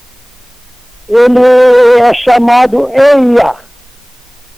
ele é chamado EIA.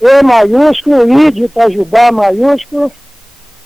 E maiúsculo, I de Itajubá maiúsculo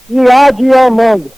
e A de Armando.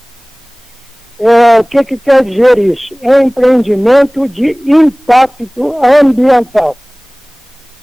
É, o que, que quer dizer isso? É empreendimento de impacto ambiental.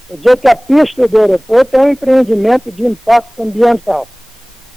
Quer dizer que a pista do aeroporto é um empreendimento de impacto ambiental.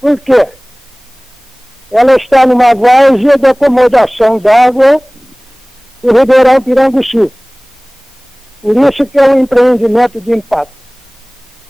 Por quê? Ela está numa várzea de acomodação d'água do Ribeirão Piranguçu. Por isso que é um empreendimento de impacto.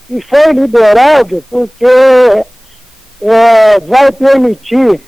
E foi liberado porque é, vai permitir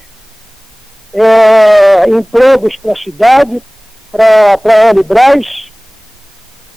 é, empregos para a cidade, para a Elibras,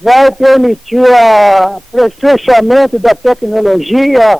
vai permitir o aperfeiçoamento da tecnologia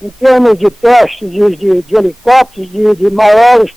em termos de testes de, de, de helicópteros de, de, maiores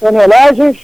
tonelagens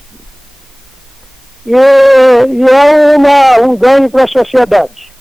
e, e é uma, um ganho para a sociedade.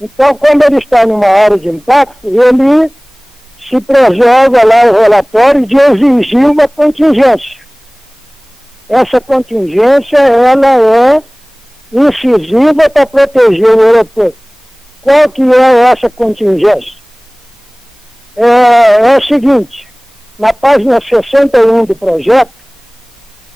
Então, quando ele está numa área de impacto, ele se preserva lá o relatório de exigir uma contingência. Essa contingência, ela é incisiva para proteger o aeroporto. Qual que é essa contingência? É, é o seguinte, na página 61 do projeto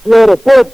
do aeroporto,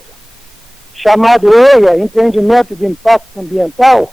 chamado EIA, Empreendimento de Impacto Ambiental,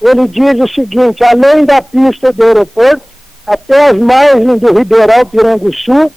ele diz o seguinte, além da pista do aeroporto, até as margens do Ribeirão Piranguçu,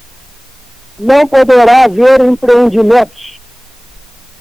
não poderá haver empreendimentos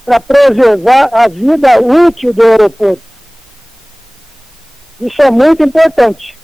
para preservar a vida útil do aeroporto. Isso é muito importante.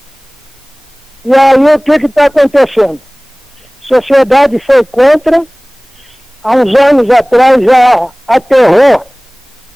E aí o que está acontecendo? A sociedade foi contra, há uns anos atrás já aterrou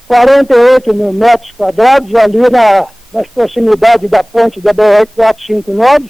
48 mil metros quadrados ali na, nas proximidades da ponte da BR-459,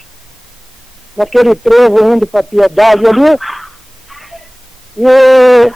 naquele trevo indo para Piedade ali, e,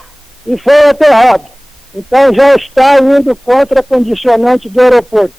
e foi aterrado. Então já está indo contra a condicionante do aeroporto.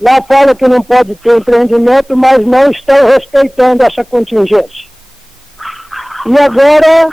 Lá fala que não pode ter empreendimento, mas não estão respeitando essa contingência. E agora,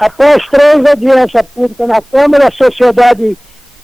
após três audiências públicas na Câmara, a sociedade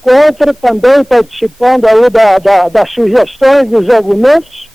contra também participando aí da, da, das sugestões, dos argumentos,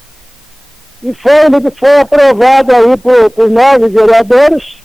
e foi, foi aprovado aí por, por nove vereadores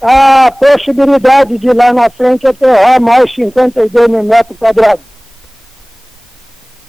a possibilidade de lá na frente aterrar mais 52 mil metros quadrados.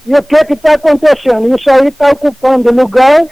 E o que está acontecendo? Isso aí está ocupando lugar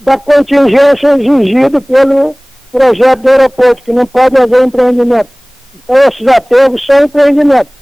da contingência exigida pelo projeto do aeroporto, que não pode haver empreendimento. Então esses aterros são empreendimentos.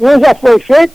Um já foi feito,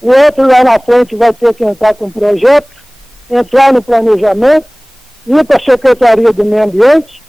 o outro lá na frente vai ter que entrar com o projeto, entrar no planejamento, ir para a Secretaria do Meio Ambiente,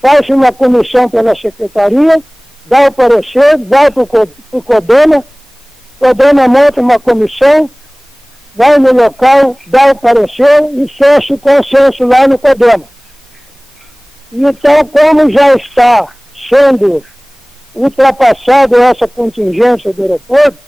faz uma comissão pela secretaria, dá o parecer, vai para o CODEMA, CODEMA monta uma comissão, vai no local, dá o parecer e fecha o consenso lá no CODEMA. Então, como já está sendo ultrapassada essa contingência do aeroporto,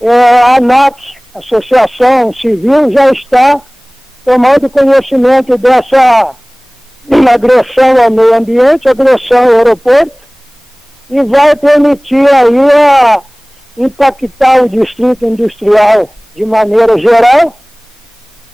é, a ANAC, Associação Civil, já está tomando conhecimento dessa agressão ao meio ambiente, agressão ao aeroporto, e vai permitir aí a impactar o distrito industrial de maneira geral,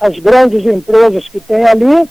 as grandes empresas que tem ali,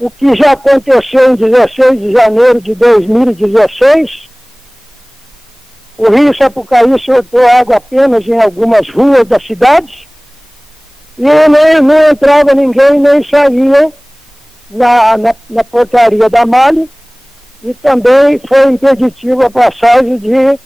o que já aconteceu em 16 de janeiro de 2016. O rio Sapucaí soltou água apenas em algumas ruas da cidade e nem, não entrava ninguém, nem saía na, na, na portaria da Mali e também foi impeditivo a passagem de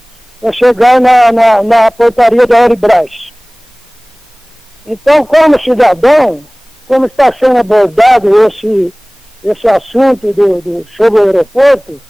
chegar na, na, na portaria da Aeribras. Então, como cidadão, como está sendo abordado esse, esse assunto do, do, sobre o aeroporto,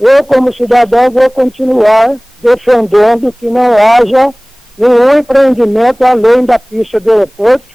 eu, como cidadão, vou continuar defendendo que não haja nenhum empreendimento além da pista do aeroporto,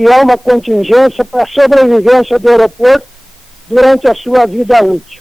que é uma contingência para a sobrevivência do aeroporto durante a sua vida útil.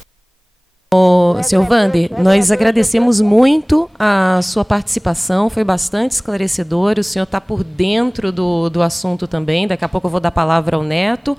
O senhor Vander, nós agradecemos muito a sua participação, foi bastante esclarecedor. O senhor está por dentro do, do assunto também. Daqui a pouco eu vou dar a palavra ao Neto.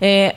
É,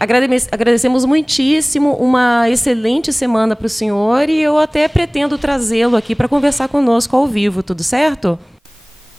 agradecemos muitíssimo, uma excelente semana para o senhor e eu até pretendo trazê-lo aqui para conversar conosco ao vivo, tudo certo?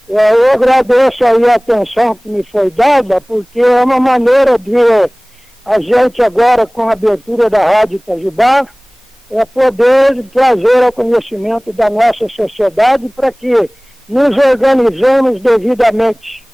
Eu agradeço aí a atenção que me foi dada, porque é uma maneira de a gente agora, com a abertura da Rádio Itajubá, é poder trazer ao conhecimento da nossa sociedade para que nos organizemos devidamente.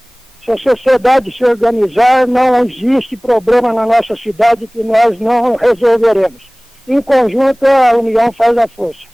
Se a sociedade se organizar, não existe problema na nossa cidade que nós não resolveremos. Em conjunto, a união faz a força.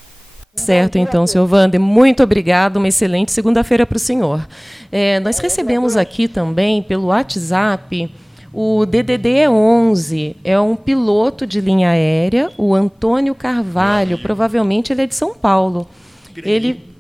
Certo, então, senhor Wander, muito obrigado. Uma excelente segunda-feira para o senhor. É, nós recebemos aqui também, pelo WhatsApp, o DDD 11 é um piloto de linha aérea, o Antônio Carvalho, provavelmente ele é de São Paulo. Ele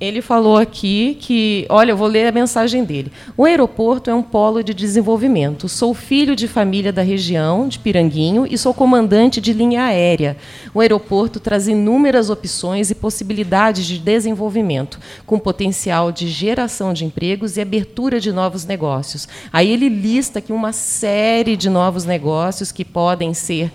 ele falou aqui que, olha, eu vou ler a mensagem dele. O aeroporto é um polo de desenvolvimento. Sou filho de família da região de Piranguinho e sou comandante de linha aérea. O aeroporto traz inúmeras opções e possibilidades de desenvolvimento, com potencial de geração de empregos e abertura de novos negócios. Aí ele lista aqui uma série de novos negócios que podem ser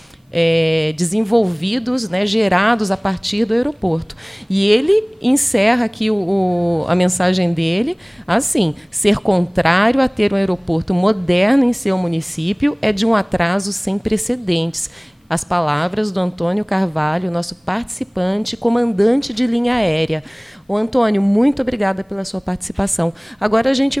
é, desenvolvidos, né, gerados a partir do aeroporto. E ele encerra aqui o, o, a mensagem dele assim: ser contrário a ter um aeroporto moderno em seu município é de um atraso sem precedentes. As palavras do Antônio Carvalho, nosso participante, comandante de linha aérea. O Antônio, muito obrigada pela sua participação. Agora a gente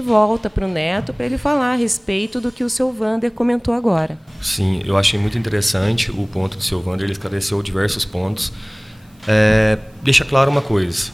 volta para o Neto para ele falar a respeito do que o seu Vander comentou agora. Sim, eu achei muito interessante o ponto do seu Vander, ele esclareceu diversos pontos. É, deixa claro uma coisa: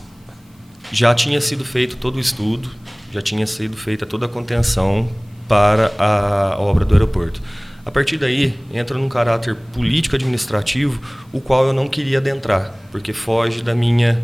já tinha sido feito todo o estudo, já tinha sido feita toda a contenção para a obra do aeroporto. A partir daí, entra num caráter político-administrativo, o qual eu não queria adentrar, porque foge da minha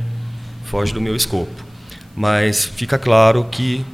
foge do meu escopo. Mas fica claro que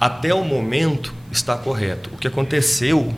até o momento está correto. O que aconteceu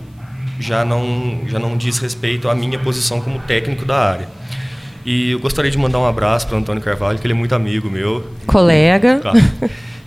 já não já não diz respeito à minha posição como técnico da área. E eu gostaria de mandar um abraço para Antônio Carvalho, que ele é muito amigo meu. Colega.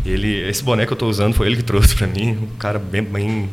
Ele, esse boné que eu estou usando foi ele que trouxe para mim, um cara bem, bem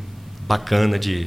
bacana de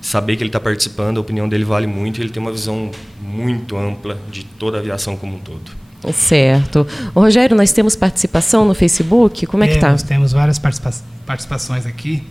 saber que ele está participando, a opinião dele vale muito e ele tem uma visão muito ampla de toda a aviação como um todo. Certo. Ô, Rogério, nós temos participação no Facebook? Como é que está? Nós temos várias participa participações aqui.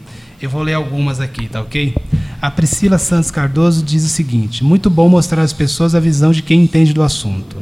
Eu vou ler algumas aqui, tá ok? A Priscila Santos Cardoso diz o seguinte: muito bom mostrar às pessoas a visão de quem entende do assunto.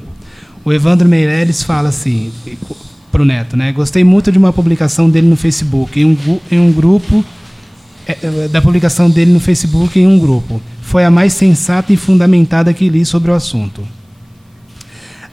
O Evandro Meirelles fala assim para o Neto, né? Gostei muito de uma publicação dele no Facebook, em um, em um grupo é, é, da publicação dele no Facebook em um grupo. Foi a mais sensata e fundamentada que li sobre o assunto.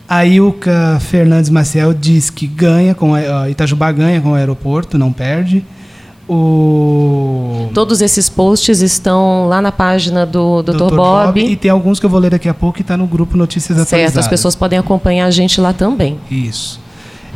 A Ilka Fernandes Maciel diz que ganha com a, Itajubá ganha com o aeroporto, não perde. O... Todos esses posts estão lá na página do Dr. Dr. Bob. Bob. E tem alguns que eu vou ler daqui a pouco que está no grupo Notícias certo, Atualizadas. Certo, as pessoas podem acompanhar a gente lá também. Isso.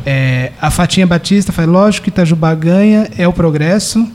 É, a Fatinha Batista fala, lógico que Itajubá ganha, é o progresso.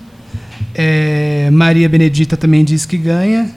É, Maria Benedita também diz que ganha.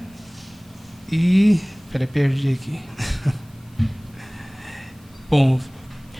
E. Peraí, perdi aqui. Bom,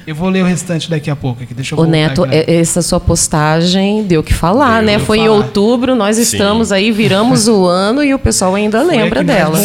eu vou ler o restante daqui a pouco. Aqui. Deixa eu o Neto, aqui, né? essa sua postagem deu que falar, deu né? Foi falar. em outubro, nós Sim. estamos aí, viramos o ano e o pessoal ainda Foi lembra dela.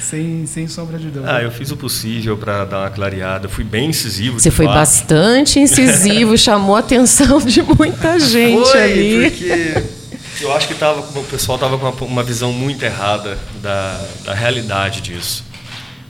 Sem, sem sombra de dúvida. Ah, eu fiz o possível para dar uma clareada. Fui bem incisivo. Você foi fato. bastante incisivo, chamou a atenção de muita gente foi, ali. Porque eu acho que tava, o pessoal estava com uma, uma, visão muito errada da, da realidade disso.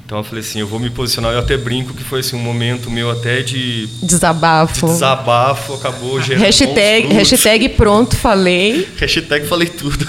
Então eu falei assim, eu vou me posicionar. Eu até brinco que foi assim, um momento meu até de desabafo. De desabafo acabou gerando hashtag, hashtag pronto falei. hashtag falei tudo.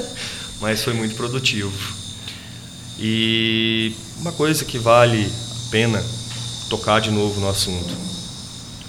Mas foi muito produtivo. E uma coisa que vale a pena tocar de novo no assunto: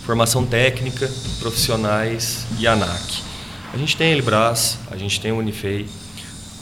formação técnica, profissionais e ANAC. A gente tem a Elbras, a gente tem o Unifei,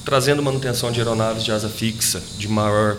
trazendo manutenção de aeronaves de asa fixa de maior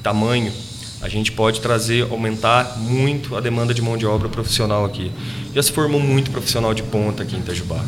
tamanho, a gente pode trazer, aumentar muito a demanda de mão de obra profissional aqui. Já se formou muito profissional de ponta aqui em Itajubá.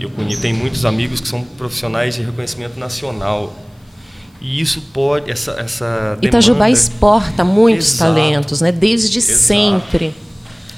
Eu tenho muitos amigos que são profissionais de reconhecimento nacional. E isso pode, essa, essa demanda... Itajubá exporta muitos Exato. talentos, né? desde Exato. sempre.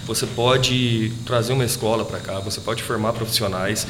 Você pode trazer uma escola para cá, você pode formar profissionais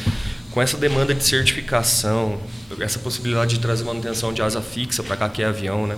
com essa demanda de certificação, essa possibilidade de trazer manutenção de asa fixa para cá, que é avião, né?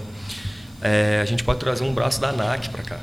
É, a gente pode trazer um braço da ANAC para cá.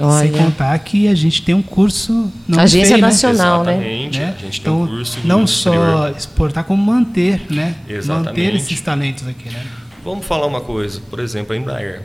Olha. Sem contar que a gente tem um curso não Agência feio, Nacional, né? Exatamente. né? A gente tem então, um curso não só exportar, como manter, né? Exatamente. Manter esses talentos aqui, né? Vamos falar uma coisa, por exemplo, a Embraer.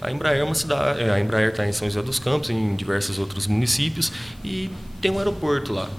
A Embraer é uma cidade, é, a Embraer está em São José dos Campos, em diversos outros municípios e tem um aeroporto lá.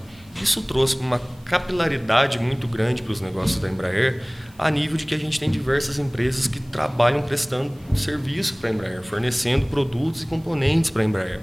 Isso trouxe uma capilaridade muito grande para os negócios da Embraer, a nível de que a gente tem diversas empresas que trabalham prestando serviço para a Embraer, fornecendo produtos e componentes para a Embraer.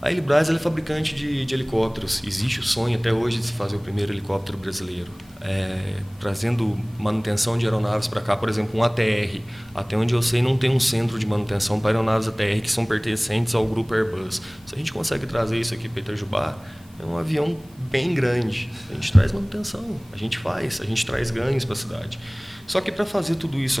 A Elibras é fabricante de, de, helicópteros. Existe o sonho até hoje de se fazer o primeiro helicóptero brasileiro. É, trazendo manutenção de aeronaves para cá, por exemplo, um ATR. Até onde eu sei, não tem um centro de manutenção para aeronaves ATR que são pertencentes ao grupo Airbus. Se a gente consegue trazer isso aqui para Itajubá, é um avião bem grande. A gente traz manutenção, a gente faz, a gente traz ganhos para a cidade. Só que para fazer tudo isso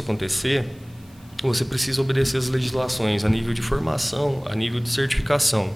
acontecer, você precisa obedecer as legislações a nível de formação, a nível de certificação.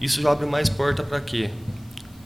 Isso já abre mais porta para quê?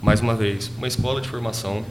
Mais uma vez, uma escola de formação.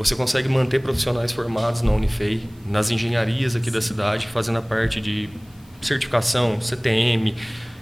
Você consegue manter profissionais formados na Unifei, nas engenharias aqui da cidade, fazendo a parte de certificação, CTM,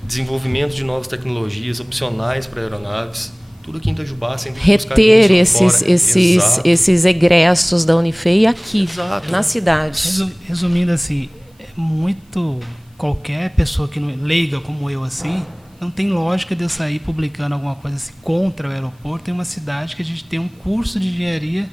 desenvolvimento de novas tecnologias opcionais para aeronaves tudo aqui em Itajubá, sem reter esses esses esses egressos da Unifei aqui Exato. na cidade. Resumindo assim, é muito qualquer pessoa que não leiga como eu assim, não tem lógica de eu sair publicando alguma coisa assim contra o aeroporto em uma cidade que a gente tem um curso de engenharia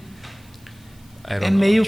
é meio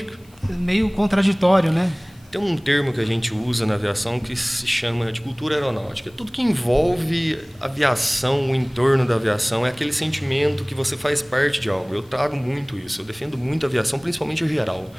meio contraditório, né? Tem um termo que a gente usa na aviação que se chama de cultura aeronáutica. Tudo que envolve aviação, o entorno da aviação, é aquele sentimento que você faz parte de algo. Eu trago muito isso, eu defendo muito a aviação, principalmente a geral.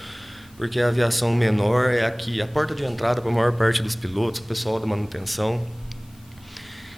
Porque a aviação menor é aqui, a porta de entrada para a maior parte dos pilotos, o pessoal da manutenção.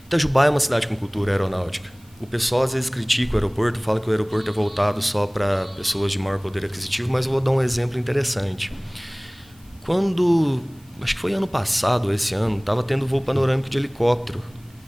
Itajubá é uma cidade com cultura aeronáutica. O pessoal às vezes critica o aeroporto, fala que o aeroporto é voltado só para pessoas de maior poder aquisitivo, mas eu vou dar um exemplo interessante. Quando, acho que foi ano passado, esse ano, estava tendo voo panorâmico de helicóptero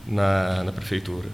na, na prefeitura.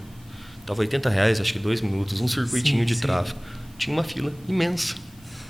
Estava 80 reais, acho que dois minutos, um circuitinho sim, de sim. tráfego. Tinha uma fila imensa.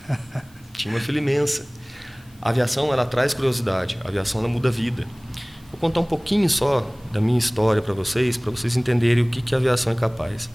Tinha uma fila imensa. A aviação, ela traz curiosidade. A aviação, ela muda a vida. Contar um pouquinho só da minha história para vocês, para vocês entenderem o que, que a aviação é capaz.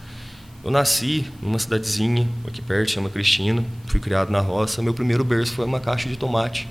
Eu nasci numa cidadezinha aqui perto, chama Cristina. Fui criado na roça. Meu primeiro berço foi uma caixa de tomate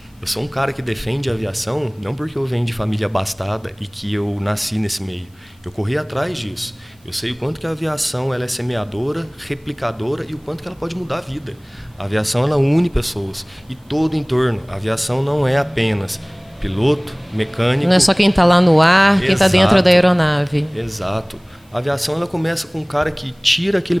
eu sou um cara que defende a aviação não porque eu venho de família abastada e que eu nasci nesse meio. Eu corri atrás disso. Eu sei o quanto que a aviação ela é semeadora, replicadora e o quanto que ela pode mudar a vida. A aviação ela une pessoas e todo o entorno. A aviação não é apenas piloto, mecânico. Não é só quem está lá no ar, quem está dentro da aeronave. Exato. A aviação ela começa com um cara que tira aquele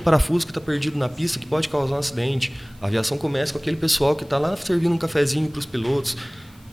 parafuso que está perdido na pista que pode causar um acidente. A aviação começa com aquele pessoal que está lá servindo um cafezinho para os pilotos.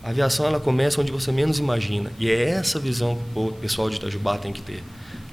A aviação ela começa onde você menos imagina. E é essa visão que o pessoal de Itajubá tem que ter.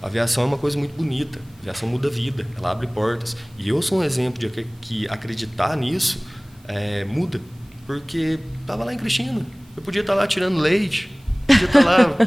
A aviação é uma coisa muito bonita. A aviação muda a vida, ela abre portas. E eu sou um exemplo de que acreditar nisso é, muda. Porque estava lá em Cristina. Eu podia estar lá tirando leite, podia estar lá.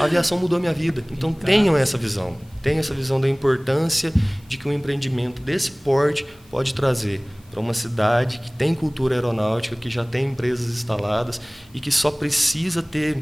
A aviação mudou a minha vida. Então tenham essa visão. Tenham essa visão da importância de que um empreendimento desse porte pode trazer para uma cidade que tem cultura aeronáutica, que já tem empresas instaladas e que só precisa ter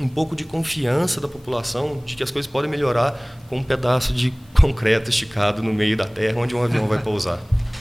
um pouco de confiança da população de que as coisas podem melhorar com um pedaço de concreto esticado no meio da terra onde um avião vai pousar.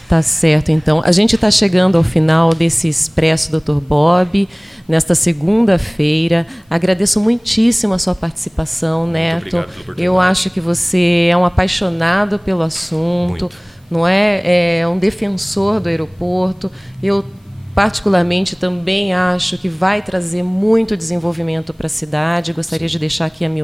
Tá certo, então. A gente está chegando ao final desse Expresso Dr. Bob nesta segunda-feira. Agradeço muitíssimo a sua participação, Neto. Eu acho que você é um apaixonado pelo assunto, Muito. não é? É um defensor do aeroporto. Eu particularmente também acho que vai trazer muito desenvolvimento para a cidade. Gostaria de deixar aqui a minha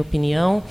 opinião.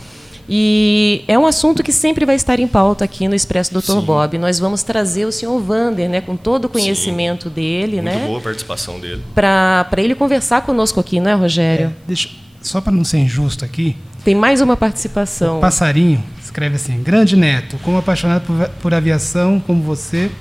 E é um assunto que sempre vai estar em pauta aqui no Expresso Dr. Sim. Bob. Nós vamos trazer o senhor Vander, né, com todo o conhecimento Sim. dele, Muito né? boa a participação dele. Para ele conversar conosco aqui, não é, Rogério? É, deixa, só para não ser injusto aqui. Tem mais uma participação. O passarinho escreve assim: Grande Neto, como apaixonado por, por aviação como você,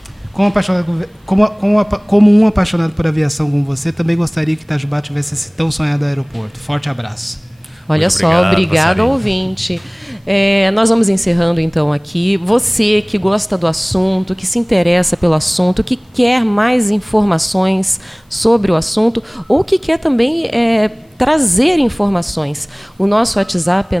como, apaixonado, como, como, como, um apaixonado por aviação como você, também gostaria que Itajubá tivesse esse tão sonhado aeroporto. Forte abraço. Olha Muito só, obrigado, obrigado passarinho. ouvinte. É, nós vamos encerrando então aqui. Você que gosta do assunto, que se interessa pelo assunto, que quer mais informações sobre o assunto, ou que quer também é, trazer informações. O nosso WhatsApp é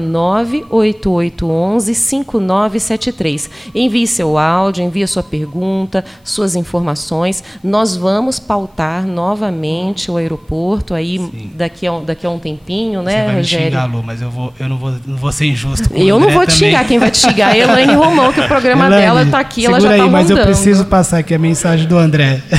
98811-5973. Envie seu áudio, envie sua pergunta, suas informações. Nós vamos pautar novamente o aeroporto aí daqui a, um- daqui a um tempinho, Você né, vai me xingar, Lu, mas eu, vou, eu não, vou, não vou ser injusto com Eu não vou te xingar, quem vai te xingar é a Elaine Romão, que o programa Elaine, dela está aqui, ela já está aí, mas eu rondando. preciso passar aqui a mensagem do André.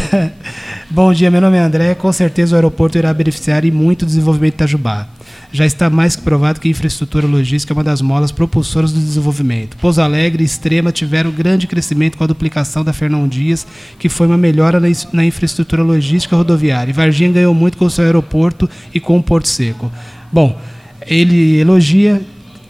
Bom dia, meu nome é André. Com certeza o aeroporto irá beneficiar e muito o desenvolvimento de Itajubá. Já está mais que provado que a infraestrutura logística é uma das molas propulsoras do desenvolvimento. Pouso Alegre e Extrema tiveram grande crescimento com a duplicação da Fernão Dias, que foi uma melhora na, infraestrutura logística rodoviária. E Varginha ganhou muito com o seu aeroporto e com o Porto Seco. Bom, ele elogia,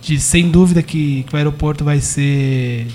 diz sem dúvida que, que o aeroporto vai ser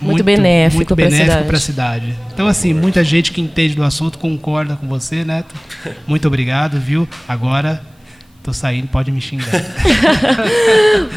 Muito benéfico muito benéfico cidade. para a cidade. Então, assim, muita gente que entende do assunto concorda com você, Neto. Muito obrigado, viu? Agora, tô saindo, pode me xingar.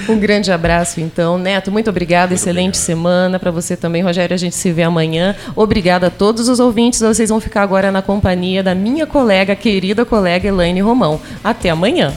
Um grande abraço, então. Neto, muito obrigada. Excelente semana para você também. Rogério, a gente se vê amanhã. Obrigada a todos os ouvintes. Vocês vão ficar agora na companhia da minha colega, querida colega Elaine Romão. Até amanhã.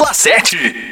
101,7.